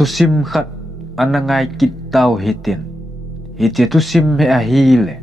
thu sim khat anangai kit tau hitin hiti thu sim he a hi le.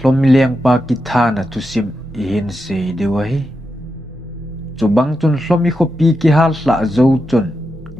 Lom liang pa ki thana thu sim hin se dewahi chu bang chun hlomi kho pi ki hal la zo chun.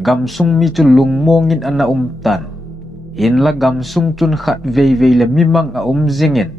Gam sung mi chu lung mongin ana um tan. In la gam sung chun khat ve ve le mi mang a um zingen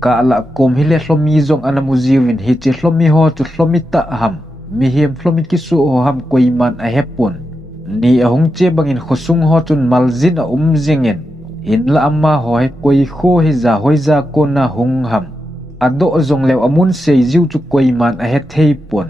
ka la kom hi le hlomi zong ana mu ziwin hi chi hlomi ho chu mi ta ham mi hiam mi ki su ho ham koi man a hepun ni ahong che bangin khosung ho chun malzin a um zingen in la amma hoi koi kho hi za hoi za ko na hung ham. Ado zong lew amun se ziu chu koi man a he thei pon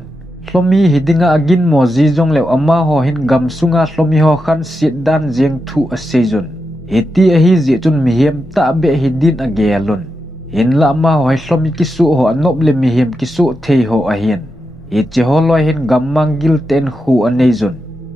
hlomi hidinga agin mo ji zong lew amma ho hin gam sunga hlomi ho khan sit dan jeng thu a seizon eti a hi zi chun mi hiam ta be hidin a gelon in la amma hoi hlomi ki su ho anop le mi hiam ki su thei ho a hin hi che ho loi hin gam mangil ten khu a nei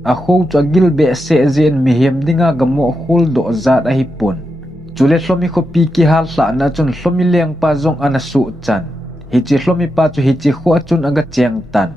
zon a khu chu gil be se zen mi hiam dinga gamo khul do zat a hi pon chule hlomi kho pi ki hal hla na chun hlomi leng pa zong ana su chan. Hi chi hlomi pa chu hi kho chun aga cheng tan.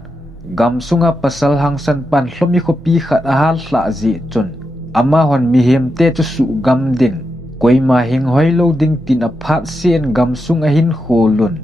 Gam sunga pasal hang san pan hlomi kho pi khat a hal hla zi chun. Ama hon mi hem te chu su gam ding. Koi ma hing hoi lo ding tin a phat sen gam sung a hin kholun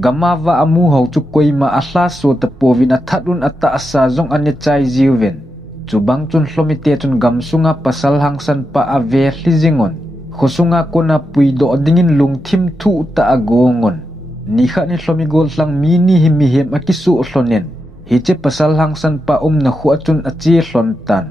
gama va amu ho chu koi ma a hla so ta povin a thatun ata asa zong ane chai jiwen jubang chun hlomi te chun gamsunga pasal hangsan pa ave hlizingon khosunga kona puido dingin lungthim thu ta agongon nikha ni hlomi gol Lang mini hi mi hem akisu hlonen hi che pasal hangsan pa um na khu achun achi hlon tan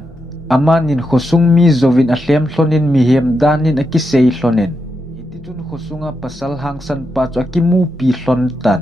ama nin khosung mi zovin ahlem hlonin mi hem danin akisei hlonen iti chun khosunga pasal hangsan pa chu akimu pi hlon tan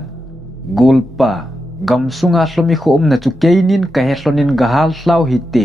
gam sunga hlomi khom um na chu keinin ka he hlonin gahal hlau hi te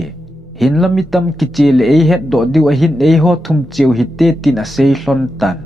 hin lamitam kiche le ei het do diu a hin ei ho thum cheu hite. Tin a sei hlon tan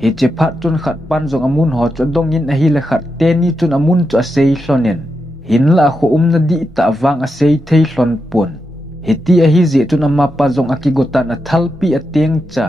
hi che phat chun khat pan jong amun ho chu dong in a hi la khat te ni chun amun chu a sei hlonen hin la kho um na di ta wang a sei thei hlon pun hi ti a hi je chun amma pa jong a ki gotan a thalpi a teng cha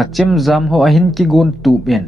a chem zam ho a hin ki gon tu ben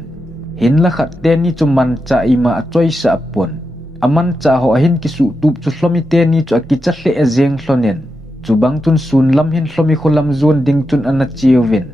hin la khat te ni chu man cha ima a choi sa pun aman cha ho a hin ki su tup chu hlomi te ni chu a ki cha hle a zeng hlonen chubang tun sun lam hin hlomi khulam zon ding tun ana chiwin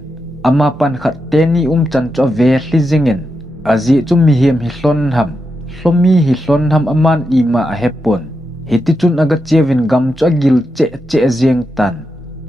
ama pan khat te ni um chan cho ve hli zingen azi chu mi hiam hi hlon ham hlomi hi hlon ham aman ima a hepon hiti chun aga chewin gam cho gil che che zeng tan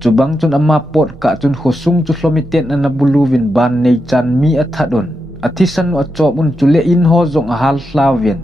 chubang chun ama pot ka chun khosung chu hlomi ten ana buluwin ban nei chan mi a thadon athisan wa cho mun chule in ho zong hal hlawin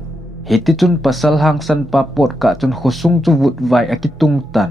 hiti chun pasal hang san pa pot ka chun khosung chu vut vai akitung tan.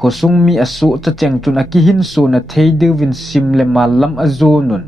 Khosung mi asu cha cheng chun akihin so na thei devin sim le malam azonun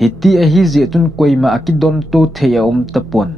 hiti a hi je chun koima akidon to thei a um tapon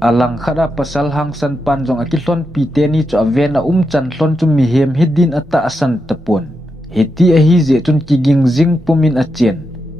alang khara pasal hang san pan jong akilon pi te ni chu aven a um chan hlon chu mi hem hidin ata asan tapon hiti a hi chun kiging jing pumin a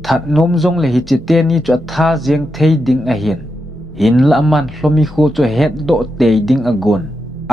that nom jong le hi che te ni chu tha jeng thei ding a in hin la man hlomi kho chu het do te ding agon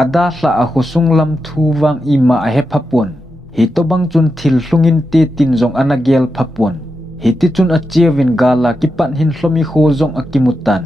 ada sa a khusung lam thu wang ima a he phapun hi to bang chun thil hlungin te tin jong anagel phapun hi ti chun a chewin gala ki pan hin hlomi khu jong akimutan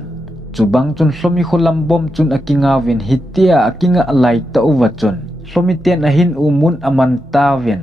chu bang chun hlomi khu lam bom chun akingawin hi tia akinga lai ta uwa chun. Hlomi ten a hin umun aman tawin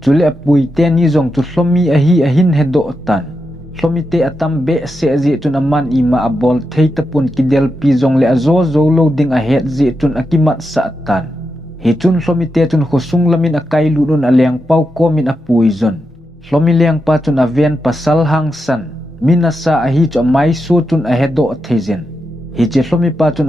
chule apui te ni jong chu hlomi a hi a hin he do tan. Somite atam be se zi tun aman ima abol thei tapun kidel pizong le azo zolo ding ahead zi tun akimat saatan. Hitun somite tun khosung lamin akai lunun aliang pau komin a poison. Somi liang patun avian pasal hangsan. Minasa ahi cho mai su tun ahedo thezen. Hiche pa tun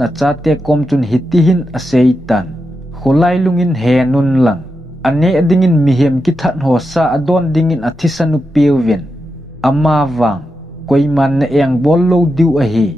achate kom tun hitihin aseitan. seitan. Khulai lungin henun lang. Ane dingin mihem kithat hosa adon dingin athisanu piuven. Ama wang koi man na eng bol lo diu a hi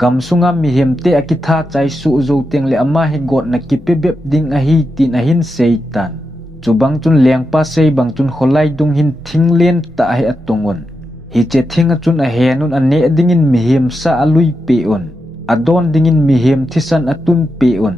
gam sunga mi hem te akitha chai su zo teng le ama hi got na ki pe bep ding a hi tin a hin seitan chubang chun leng pa sei bang chun kholai dung hin thing len ta he atungon hi che thing a chun a he nun ane dingin mi hem sa alui pe on adon dingin mi hem thisan atun pe on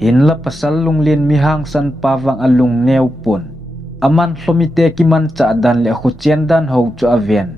hin la pasal lung len mi hang san pawang alung neu pon aman hlomite kiman cha dan le khu chen dan ho chu avian.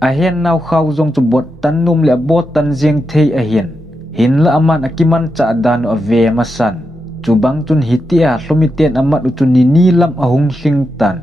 A hen nau khau zong chu bot tan num le bot tan jing thei a hian. Hin la aman akiman cha dan ave masan chu bang chun hitia hlomiten amat u chun ni ni lam ahung sing tan.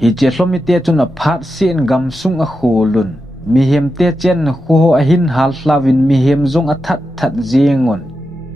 Hi che hlomi te chun a phat sin gam sung a khulun mi hem te chen khu a hin hal hlavin mi hem zong a that that zingon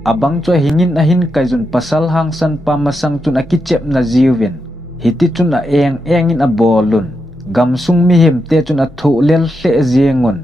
abang cho hingin a hin kai jun pasal hang san pa masang chun a kichep na jiwin hiti chun a eng engin a bolun. Gam sung mi hem te chun a thu lel hle zingon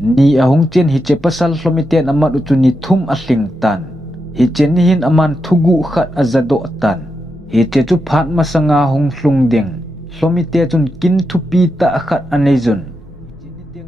ni a hung chen hi che pasal hlomi amat utu ni thum a hling tan hi chen ni hin aman thugu khat a zado tan hi che chu phat masanga hung hlung ding hlomi te chun kin thu pi ta khat anei jun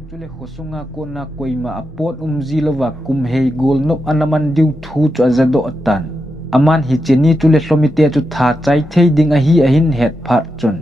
chule khosunga ko na koima apot umzi lova kum hei gol nop anaman diu thu chu azado atan aman hi cheni chule hlomi te chu tha chai thei ding a hi a hin het phat chun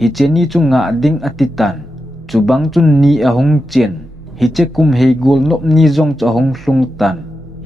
hi cheni chu nga ding atitan chu bang chun ni a hung chen. Hi che kum hei gol nop ni jong cho hung hlung tan.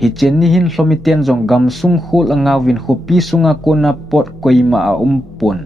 Hi chen ni hin hlomi ten zong gam sung khul anga win khopi sunga kona pot koima a umpon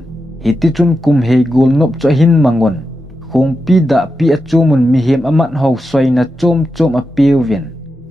hi ti chun kum hei gol nop cho hin mangon khung pi da pi a chumun mi hem amat ho soi na chom chom a piwin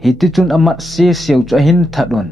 hi ti chun amat se seu cho hin thadon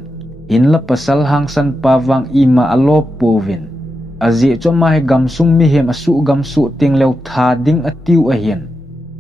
in la pasal hang san pawang ima alo povin azi cho ma gamsung gam sung mi hem asu gam su ting leo tha ding atiu a hian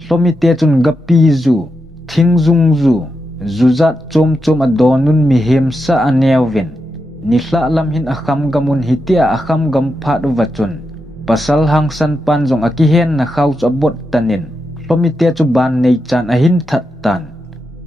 hlomi te chun gapi zu, thing zung zu. Zuzat chom chom adonun mihem mi hem sa anewin ni lam hin akam gamun hitia akam kham gam phat wachun pasal hang san pan zong akihen na khaw cho bot tanin hlomite chu ban nei chan ahin that tan.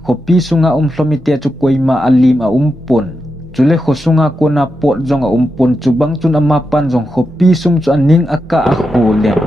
Khopi sunga um hlomite chu koima alim a umpun chule khosunga kona pot zong a umpun chu bang chun ama pan zong khopi sung chu aning aka a kholem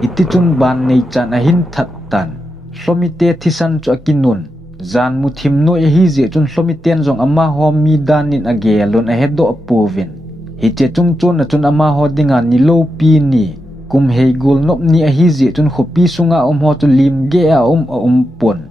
iti chun ban nei chan a hin that tan hlomite thisan chu akinun zan mu thim no e hi je chun hlomiten zong ama homi danin agelon a hedo povin hi che chung chun na chun ama ho dinga ni lo pi ni kum hei gul nop ni a hi zi chun kho pi sunga om ho tu lim ge a um a um pon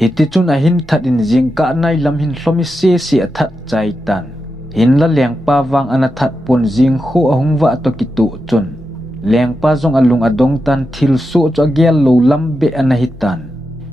hi ti chun a hin that in jing ka nai lam hin hlomi se se a that chai tan hin la leng pa wang ana that pon jing kho a hung wa to ki tu chun leng pa zong alung adong tan thil so cho gel lo lam be ana hitan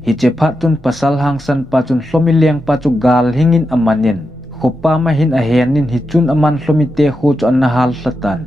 hi che phat chun pasal hang san pa chun hlomi leng pa chu gal hingin amanin khopa ma hin a hen nin hi chun aman hlomi te kho chu an hal hlatan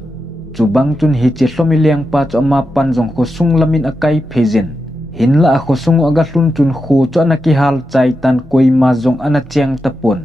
chu bang chun hi che hlomi leng pa chu ama pan jong kho sung lamin akai phejin hin la khosung kho sung aga hlun chun kho cho na ki hal chai tan koi ma jong ana cheng tapon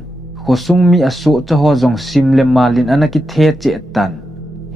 kho sung mi asu cho ho jong sim le malin ana ki the che tan.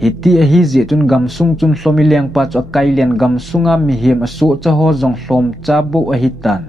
Hiti a hi je chun gam sung chun hlomi leng pa cho kai len gam sunga mi hem asu cho ho jong hlom cha bu a hitan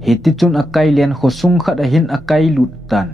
hiti chun akai len kho sung khat a hin akai lut tan.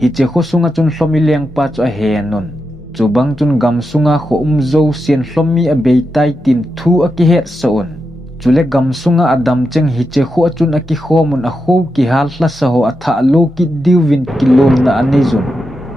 Hi che kho chun hlomi leng pa cho a he non. Chu bang chun gam sunga kho um zo sian hlomi a beitai tin thu a ki het so on chule gamsunga adam cheng hiche kho chun a ki a kho ki hal hla sa ho atha lo ki diwin kilom na ani zum.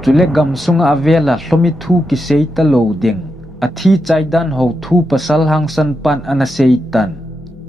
Chule gamsunga avela a hlomi thu ki seita lo ding. A thi chai dan ho thu pasal hang san pan ana seitan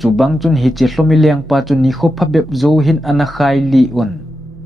chubang bang chun hiche hlomi leng pa chun ni kho phabep zo hin ana khai li on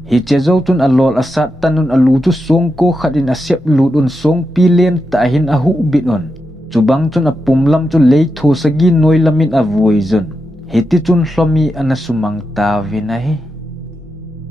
hiche zo tun a asat tanun alu tu song ko khadin a sep lut un song pi len ta hin a hu bit on chubang chun a pum lam chu lei tho sagi noi lamin a à voi zon hi ti chun hlomi ana à sumang ta vina hi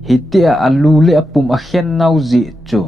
hi ti a à alu le a pum a khen nau zi chu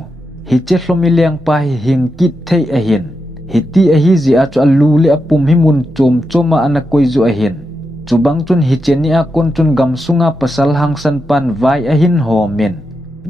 hi che hlomi leng pa hi hing kit thei a hin hi ti a hi zi a chu alu le a pum hi mun chom choma ana koi zu a hin chubang chun hi ni a kon chun gam sunga pasal hang san pan vai a hin ho men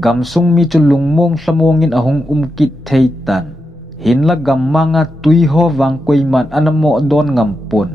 gam sung mi chu lungmong hlamongin um umkit thei tan hinlagam manga tui ho wang koiman anamo don ngampun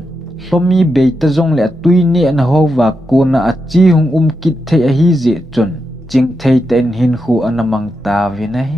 lomi bei tajong le tui ni an ho wa kuna achi hung um kit the a hi je chun ching thei ten hin khu anamang ta vinai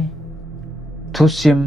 thusim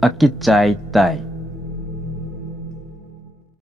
akit chai tai